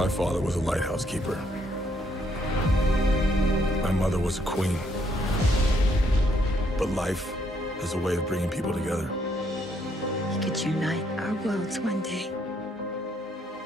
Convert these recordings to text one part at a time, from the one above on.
My father was a lighthouse keeper. My mother was a queen. But life has a way of bringing people together. He could unite our worlds one day.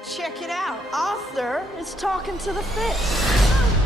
Check it out. Arthur is talking to the fish.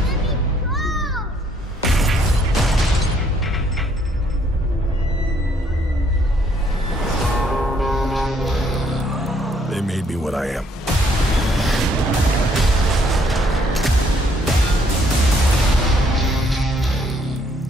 What I am.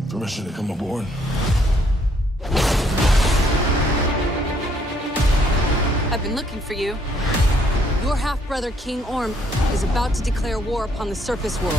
Permission to come aboard. I've been looking for you. Your half-brother, King Orm, is about to declare war upon the surface world.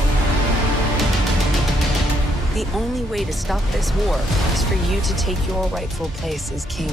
The only way to stop this war is for you to take your rightful place as king.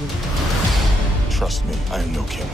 Trust me, I am no king.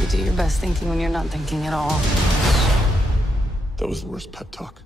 You do your best thinking when you're not thinking at all. That was the worst pep talk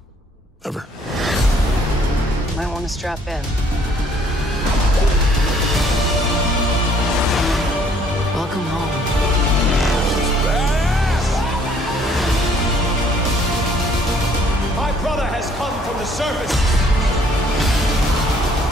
ever. Might want to strap in. Welcome home. My brother has come from the surface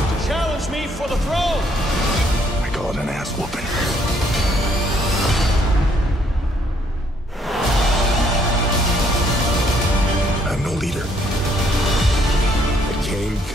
to challenge me for the throne.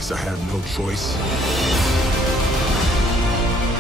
Came because I have no choice.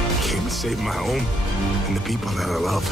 I came to save my home and the people that I love.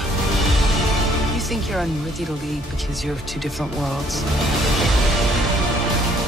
You think you're unworthy to lead because you're of two different worlds.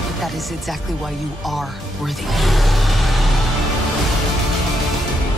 But that is exactly why you are worthy.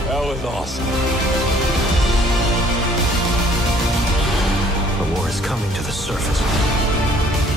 That was awesome. The war is coming to the surface.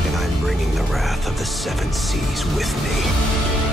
And I'm bringing the wrath of the seven seas with me.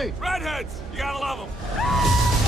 Parachute. Redheads! You gotta love them.